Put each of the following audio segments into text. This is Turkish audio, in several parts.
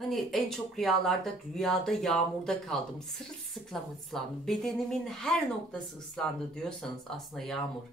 Hani en çok rüyalarda rüyada yağmurda kaldım. Sırılsıklam ıslandım. Bedenimin her noktası ıslandı diyorsanız aslında yağmur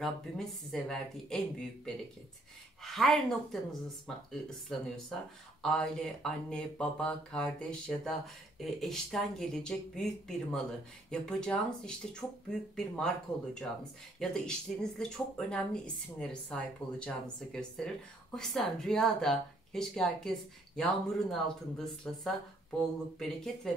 Rabbimin size verdiği en büyük bereket. Her noktanız ıslanıyorsa aile, anne, baba, kardeş ya da e, eşten gelecek büyük bir malı, yapacağınız işte çok büyük bir marka olacağınız ya da işlerinizle çok önemli isimlere sahip olacağınızı gösterir. O yüzden rüyada keşke herkes yağmurun altında ıslasa bolluk, bereket ve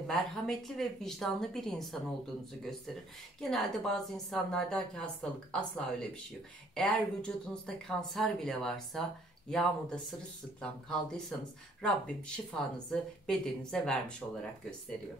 merhametli ve vicdanlı bir insan olduğunuzu gösterir. Genelde bazı insanlar der ki hastalık asla öyle bir şey yok. Eğer vücudunuzda kanser bile varsa yağmurda sırılsıklam kaldıysanız Rabbim şifanızı bedeninize vermiş olarak gösteriyor.